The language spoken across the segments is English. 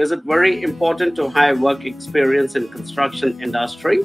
Is it very important to have work experience in construction industry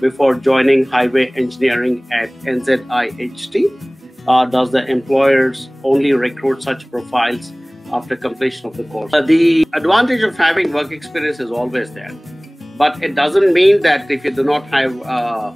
before joining highway engineering at NZIHT? Uh, does the employers only recruit such profiles after completion of the course? Uh, the advantage of having work experience is always there, but it doesn't mean that if you do not have uh,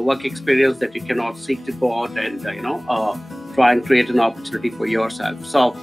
work experience that you cannot seek to go out and uh, you know uh, try and create an opportunity for yourself. So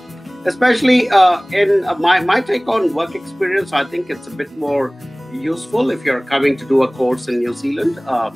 especially uh, in uh, my, my take on work experience i think it's a bit more useful if you're coming to do a course in new zealand uh,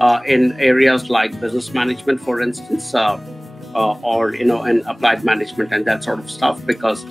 uh in areas like business management for instance uh, uh, or you know in applied management and that sort of stuff because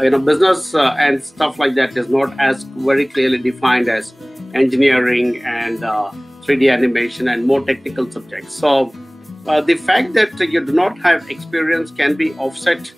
you know business and stuff like that is not as very clearly defined as engineering and 3d animation and more technical subjects. So the fact that you do not have experience can be offset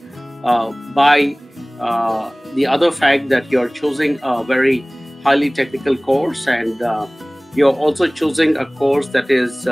by uh, the other fact that you're choosing a very highly technical course and uh, you're also choosing a course that is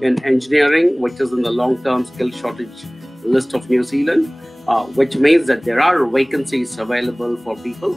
in engineering, which is in the long-term skill shortage list of New Zealand, uh, which means that there are vacancies available for people.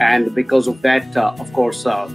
And because of that, uh, of course, uh,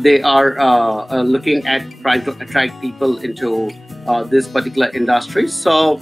they are looking at trying to attract people into this particular industry. So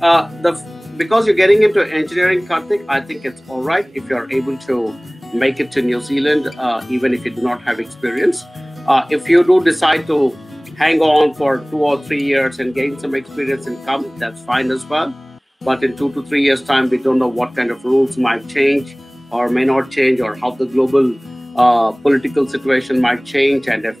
uh, the because you're getting into engineering, Karthik, I think it's all right if you're able to make it to New Zealand, uh, even if you do not have experience. Uh, if you do decide to hang on for two or three years and gain some experience and come, that's fine as well. But in two to three years' time, we don't know what kind of rules might change or may not change, or how the global uh, political situation might change, and if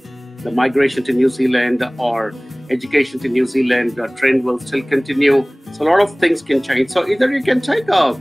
the migration to New Zealand or education to New Zealand uh, trend will still continue. So a lot of things can change. So either you can take a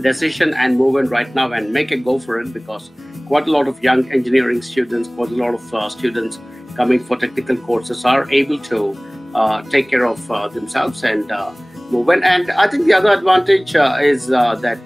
decision and move in right now and make a go for it because quite a lot of young engineering students, quite a lot of uh, students coming for technical courses are able to uh, take care of uh, themselves and uh, move in. And I think the other advantage uh, is that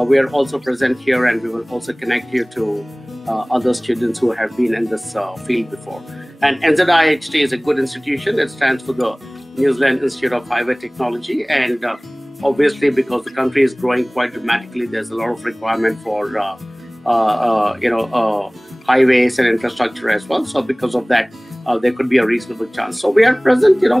we are also present here and we will also connect you to uh, other students who have been in this uh, field before. And NZIHT is a good institution. It stands for the New Zealand Institute of Highway Technology. And uh, obviously, because the country is growing quite dramatically, there's a lot of requirement for uh, uh, uh, you know highways and infrastructure as well. So because of that, there could be a reasonable chance. So we are present. You know,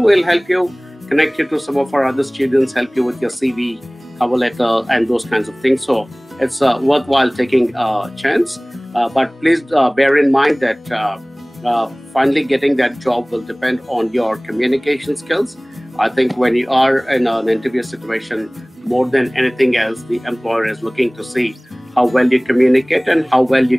we'll help you connect you to some of our other students, help you with your CV, cover letter, and those kinds of things. So it's worthwhile taking a chance. Uh, but please uh, bear in mind that uh, finally getting that job will depend on your communication skills. I think when you are in an interview situation, more than anything else, the employer is looking to see how well you communicate and how well you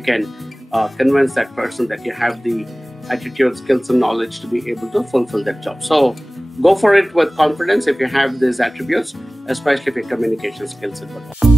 can uh, convince that person that you have the attitude, skills, and knowledge to be able to fulfill that job. So go for it with confidence if you have these attributes, especially if your communication skills are good.